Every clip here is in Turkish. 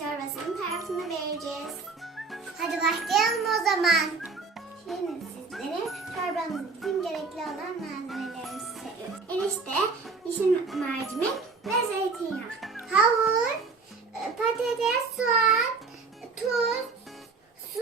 çorbasının tarifini vereceğiz. Hadi başlayalım o zaman. Şimdi sizlere çorbamız için gerekli olan malzemelerimizi sayıyoruz. Erişte, yeşil mercimek ve zeytinyağı. Havuç, e, patates, soğan, tuz, su,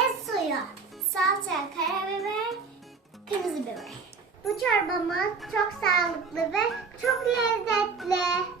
et suyu, salça, karabiber, kırmızı biber. Bu çorbamız çok sağlıklı ve çok lezzetli.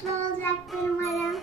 Lezzetli olacaktır umarım.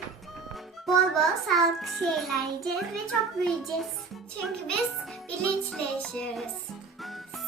Bol bol sağlıklı şeyler yiyeceğiz ve çok büyüyeceğiz. Çünkü biz bilinçle yaşıyoruz.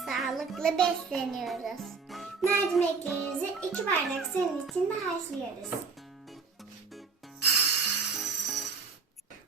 Sağlıklı besleniyoruz. Mercimeklerimizi iki bardak suyun içinde haşlıyoruz.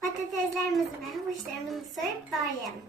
Patateslerimizi ve havuçlarımızı soyup doğrayalım.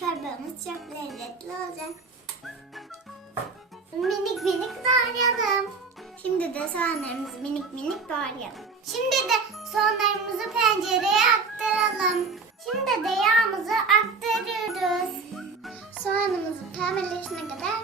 Çorbamız çok lezzetli olacak. Minik minik doğrayalım. Şimdi de soğanlarımızı minik minik doğrayalım. Şimdi de soğanlarımızı tencereye aktaralım. Şimdi de yağımızı aktarıyoruz. Soğanımızı pembeleşene kadar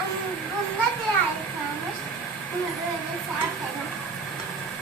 Bunda bir ayrı kalmış. Bunu böyle sarkalım.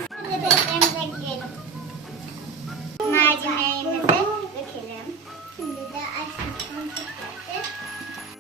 Patateslerimize ekleyelim. Mercimeğimizi dökelim. Şimdi de açtıktan çıkarttık.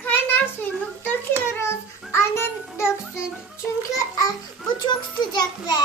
Kaynar suyumuzu döküyoruz. Annem döksün. Çünkü e, bu çok sıcak ve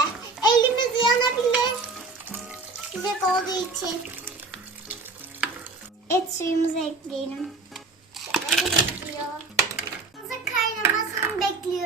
elimiz yanabilir. Sıcak olduğu için. Et suyumuzu ekleyelim.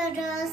Bekliyoruz.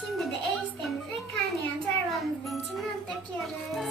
Şimdi de eriştemizi kaynayan çorbamızın içine döküyoruz.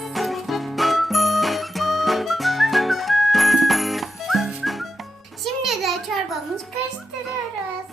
Şimdi de çorbamızı karıştırıyoruz.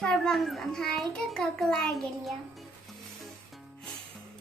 Çorbamızdan harika kokular geliyor.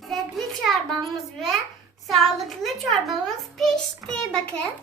Lezzetli çorbamız ve sağlıklı çorbamız pişti. Bakın.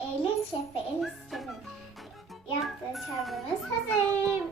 Eylül Şef ve Elis Şef'in yaptığı çorbamız hazır.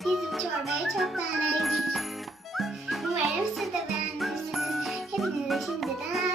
Biz bu çorbayı çok beğendik. Umarım siz de beğenmişsiniz. Hepinize şimdiden